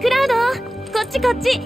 クラウドこっちこっち。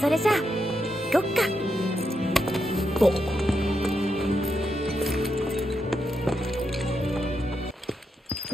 それじゃあ行こっか。お。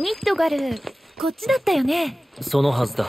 ニットガルこっちだったよね。そのはずだ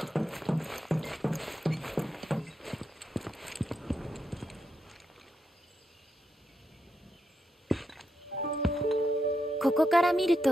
ここから見ると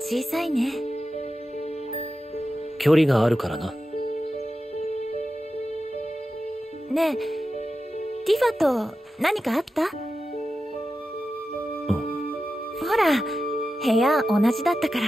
小さいね。距離があるからな。ねえティファと何かあった？ほら部屋同じだったから。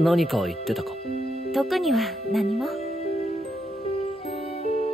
何か言ってたか？特には何も。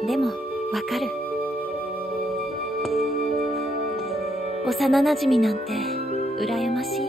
でもわかる幼なじみなんて羨ましい。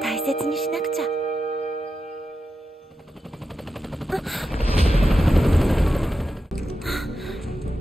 大切にしなくちゃ。あ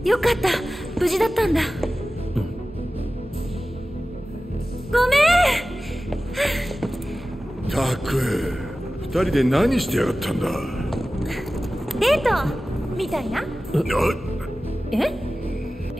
よかった。無事だったんだ。ごめん。たく二人で何してやがったんだ？デートみたいな？あ？え？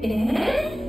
え？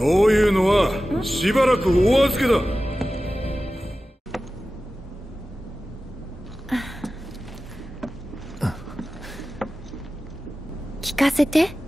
そういうのはしばらくお預けだ。聞かせて。